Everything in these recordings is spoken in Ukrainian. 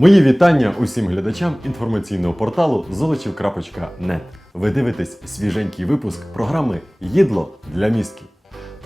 Мої вітання усім глядачам інформаційного порталу золочів.нет. Ви дивитесь свіженький випуск програми Їдло для мізки».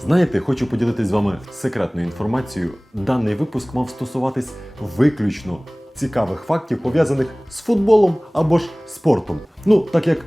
Знаєте, хочу поділитись з вами секретною інформацією. Даний випуск мав стосуватись виключно цікавих фактів, пов'язаних з футболом або ж спортом. Ну, так як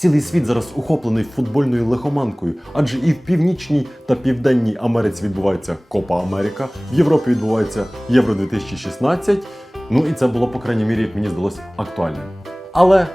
Цілий світ зараз охоплений футбольною лихоманкою, адже і в північній та південній Америці відбувається Копа Америка, в Європі відбувається Євро 2016. Ну і це було, по крайній мірі, мені здалося, актуальним. Але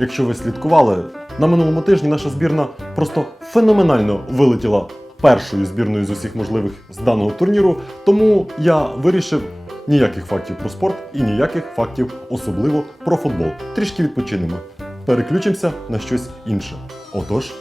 якщо ви слідкували, на минулому тижні наша збірна просто феноменально вилетіла першою збірною з усіх можливих з даного турніру. Тому я вирішив ніяких фактів про спорт і ніяких фактів особливо про футбол. Трішки відпочинемо переключимося на щось інше. Отож,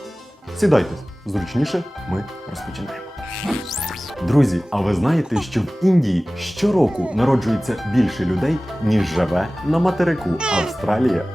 сідайтесь зручніше, ми розпочинаємо. Друзі, а ви знаєте, що в Індії щороку народжується більше людей, ніж живе на материку Австралія?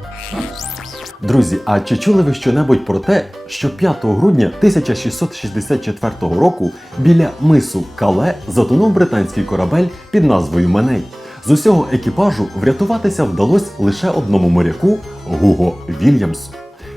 Друзі, а чи чули ви щонебудь про те, що 5 грудня 1664 року біля мису Кале затонув британський корабель під назвою Меней? З усього екіпажу врятуватися вдалося лише одному моряку Гуго Вільямсу.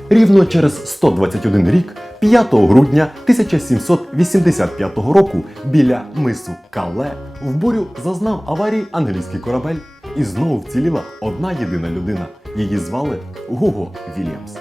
Рівно через 121 рік, 5 грудня 1785 року, біля мису Кале в бурю зазнав аварії англійський корабель, і знову вціліла одна єдина людина. Її звали Гуго Вільямс.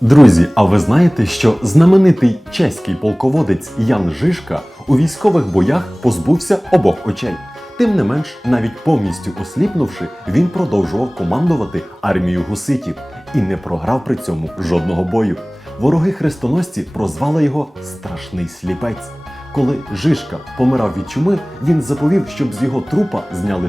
Друзі, а ви знаєте, що знаменитий чеський полководець Ян Жишка у військових боях позбувся обох очей. Тим не менш, навіть повністю осліпнувши, він продовжував командувати армією гуситів і не програв при цьому жодного бою. Вороги хрестоносці прозвали його Страшний сліпець. Коли Жишка помирав від чуми, він заповів, щоб з його трупа зняли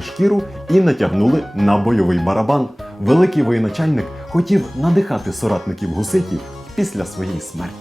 шкіру і натягнули на бойовий барабан. Великий воєначальник хотів надихати соратників гуситів після своєї смерті.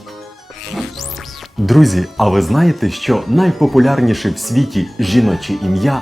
Друзі, а ви знаєте, що найпопулярніше в світі жіноче ім'я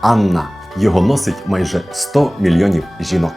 Анна. Його носить майже 100 мільйонів жінок.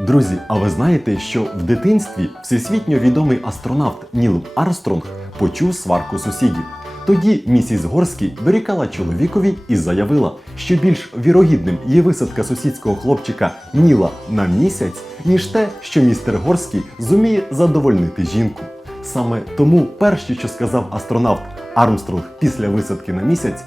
Друзі, а ви знаєте, що в дитинстві всесвітньо відомий астронавт Ніл Армстронг почув сварку сусідів. Тоді місіс Горський дорікала чоловікові і заявила, що більш вірогідним є висадка сусідського хлопчика Ніла на місяць, ніж те, що містер Горський зуміє задовольнити жінку. Саме тому перше, що сказав астронавт Армстронг після висадки на місяць,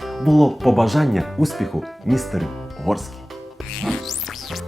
було побажання успіху містеру Горський.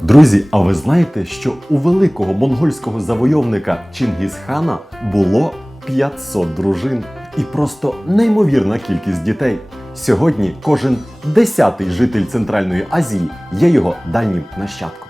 Друзі, а ви знаєте, що у великого монгольського завойовника Чингісхана було 500 дружин і просто неймовірна кількість дітей. Сьогодні кожен десятий житель Центральної Азії є його дальнім нащадком.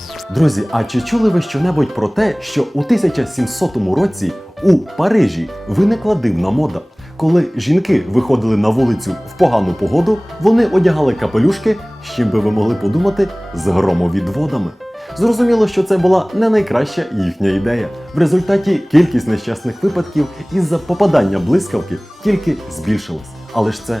Друзі, а чи чули ви щонебудь про те, що у 1700 році у Парижі виникла дивна мода? Коли жінки виходили на вулицю в погану погоду, вони одягали капелюшки, з чим би ви могли подумати, з громовідводами. Зрозуміло, що це була не найкраща їхня ідея. В результаті кількість нещасних випадків із-за попадання блискавки тільки збільшилась. Але ж це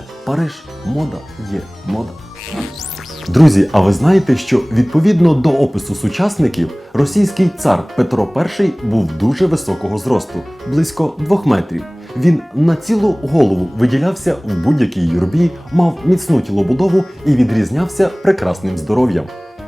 Париж, мода є мода. Друзі, а ви знаєте, що відповідно до опису сучасників, російський цар Петро І був дуже високого зросту, близько двох метрів. Він на цілу голову виділявся в будь-якій юрбі, мав міцну тілобудову і відрізнявся прекрасним здоров'ям.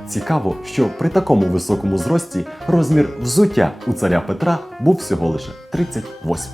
Цікаво, що при такому високому зрості розмір взуття у царя Петра був всього лише 38.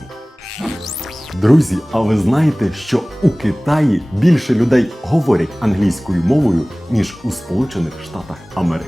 Друзі, а ви знаєте, що у Китаї більше людей говорять англійською мовою, ніж у Сполучених Штатах Америки?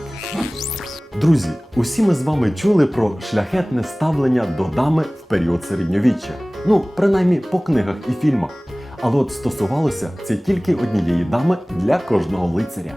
Друзі, усі ми з вами чули про шляхетне ставлення до дами в період середньовіччя. Ну, принаймні по книгах і фільмах. Але от стосувалося це тільки однієї дами для кожного лицаря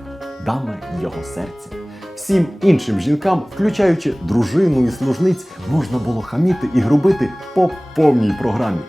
дами його серця. Всім іншим жінкам, включаючи дружину і служниць, можна було хаміти і грубити по повній програмі.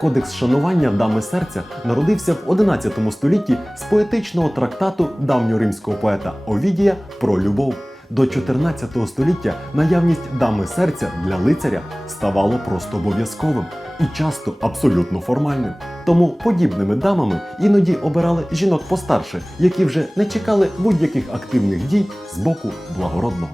Кодекс шанування дами серця народився в 11 столітті з поетичного трактату давньоримського поета Овідія про любов. До 14 століття наявність дами серця для лицаря ставало просто обов'язковим і часто абсолютно формальним. Тому подібними дамами іноді обирали жінок постарше, які вже не чекали будь-яких активних дій з боку благородного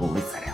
лицаря.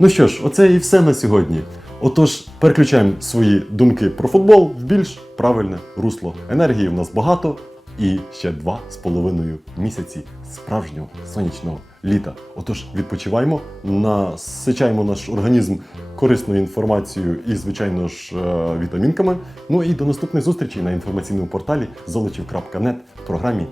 Ну що ж, оце і все на сьогодні. Отож, переключаємо свої думки про футбол в більш правильне русло. Енергії в нас багато, і ще два з половиною місяці справжнього сонячного літа. Отож, відпочиваємо, насичаємо наш організм корисною інформацією і, звичайно ж, е, вітамінками. Ну і до наступних зустрічей на інформаційному порталі золочів.нет в програмі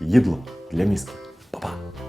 Їдло для міста Па-па!